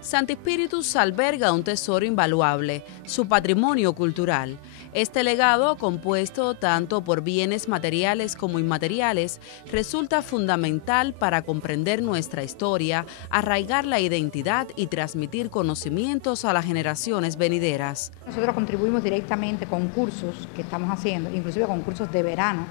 Santi Spiritus alberga un tesoro invaluable, su patrimonio cultural. Este legado, compuesto tanto por bienes materiales como inmateriales, resulta fundamental para comprender nuestra historia, arraigar la identidad y transmitir conocimientos a las generaciones venideras. Nosotros contribuimos directamente con cursos que estamos haciendo, inclusive con cursos de verano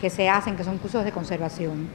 que se hacen, que son cursos de conservación,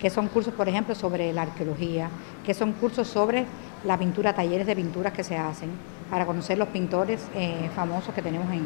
que son cursos, por ejemplo, sobre la arqueología, que son cursos sobre la pintura, talleres de pinturas que se hacen para conocer los pintores eh, famosos que tenemos en,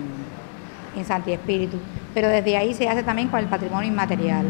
en Santi Espíritu. Pero desde ahí se hace también con el patrimonio inmaterial.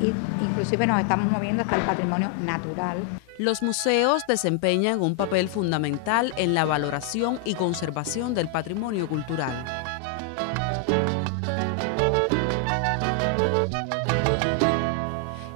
Y inclusive nos estamos moviendo hasta el patrimonio natural. Los museos desempeñan un papel fundamental en la valoración y conservación del patrimonio cultural.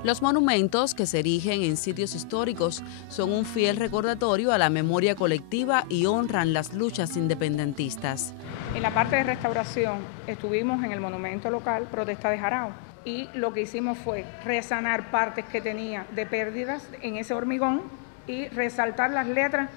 Los monumentos que se erigen en sitios históricos son un fiel recordatorio a la memoria colectiva y honran las luchas independentistas. En la parte de restauración estuvimos en el monumento local Protesta de Jarao y lo que hicimos fue resanar partes que tenía de pérdidas en ese hormigón y resaltar las letras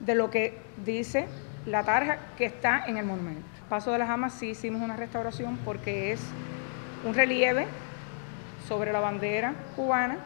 de lo que dice la tarja que está en el monumento. Paso de las Amas sí hicimos una restauración porque es un relieve sobre la bandera cubana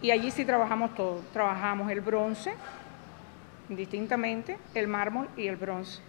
y allí sí trabajamos todo. Trabajamos el bronce, distintamente, el mármol y el bronce.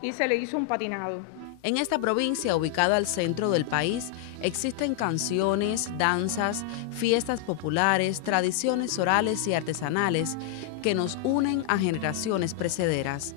Y se le hizo un patinado. En esta provincia, ubicada al centro del país, existen canciones, danzas, fiestas populares, tradiciones orales y artesanales que nos unen a generaciones precederas.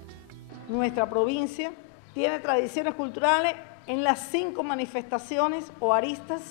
Nuestra provincia tiene tradiciones culturales en las cinco manifestaciones o aristas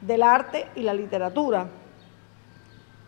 del arte y la literatura.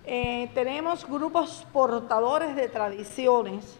Eh, tenemos grupos portadores de tradiciones,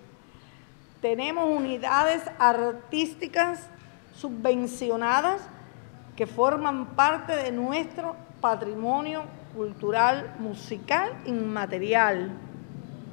tenemos unidades artísticas subvencionadas que forman parte de nuestro patrimonio cultural, musical, inmaterial.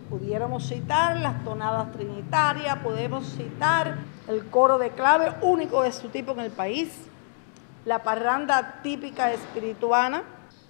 Pudiéramos citar las tonadas trinitarias, podemos citar el coro de clave, único de su tipo en el país, la parranda típica espirituana,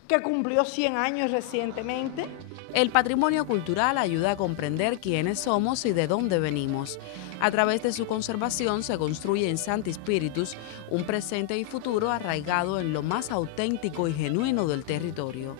que cumplió 100 años recientemente. El patrimonio cultural ayuda a comprender quiénes somos y de dónde venimos. A través de su conservación se construye en Santi Spiritus un presente y futuro arraigado en lo más auténtico y genuino del territorio.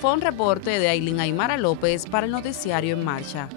Fue un reporte de Aileen Aymara López para el Noticiario en Marcha.